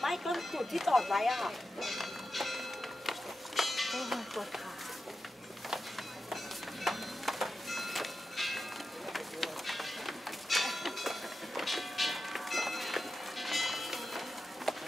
ไม่ก็จุดที่จอดไว้อะโอ้ยปวดขา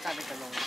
การเปกระลง